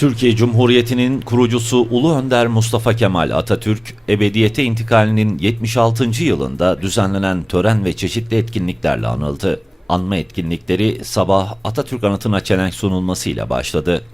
Türkiye Cumhuriyeti'nin kurucusu Ulu Önder Mustafa Kemal Atatürk, ebediyete intikalinin 76. yılında düzenlenen tören ve çeşitli etkinliklerle anıldı. Anma etkinlikleri sabah Atatürk anıtına çelenk sunulmasıyla başladı.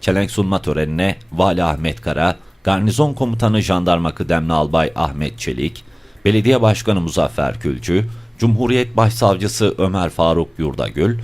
Çelenk sunma törenine Vali Ahmet Kara, Garnizon Komutanı Jandarma Kıdemli Albay Ahmet Çelik, Belediye Başkanı Muzaffer Külcü, Cumhuriyet Başsavcısı Ömer Faruk Yurdagül,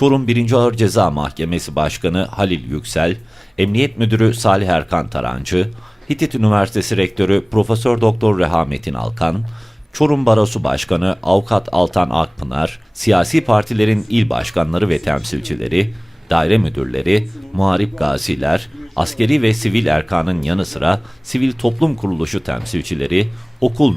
Çorum 1. Ağır Ceza Mahkemesi Başkanı Halil Yüksel, Emniyet Müdürü Salih Erkan Tarancı, Hitit Üniversitesi Rektörü Profesör Doktor Rehametin Alkan, Çorum Barosu Başkanı Avukat Altan Akpınar, siyasi partilerin il başkanları ve temsilcileri, daire müdürleri, muharip gaziler, askeri ve sivil erkanın yanı sıra sivil toplum kuruluşu temsilcileri, okul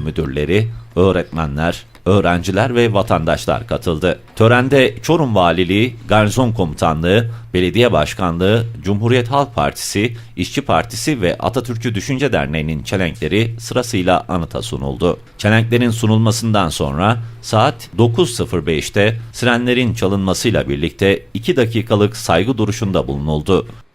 müdürleri, öğretmenler, öğrenciler ve vatandaşlar katıldı. Törende Çorum Valiliği, Garnizon Komutanlığı, Belediye Başkanlığı, Cumhuriyet Halk Partisi, İşçi Partisi ve Atatürkçü Düşünce Derneği'nin çelenkleri sırasıyla anıta sunuldu. Çelenklerin sunulmasından sonra saat 9.05'te sirenlerin çalınmasıyla birlikte 2 dakikalık saygı duruşunda bulunuldu.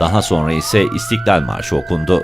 Daha sonra ise İstiklal Marşı okundu.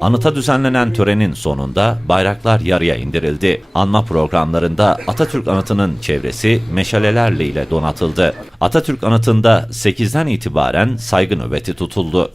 Anıta düzenlenen törenin sonunda bayraklar yarıya indirildi. Anma programlarında Atatürk Anıtı'nın çevresi meşalelerle ile donatıldı. Atatürk Anıtı'nda 8'den itibaren saygı nöbeti tutuldu.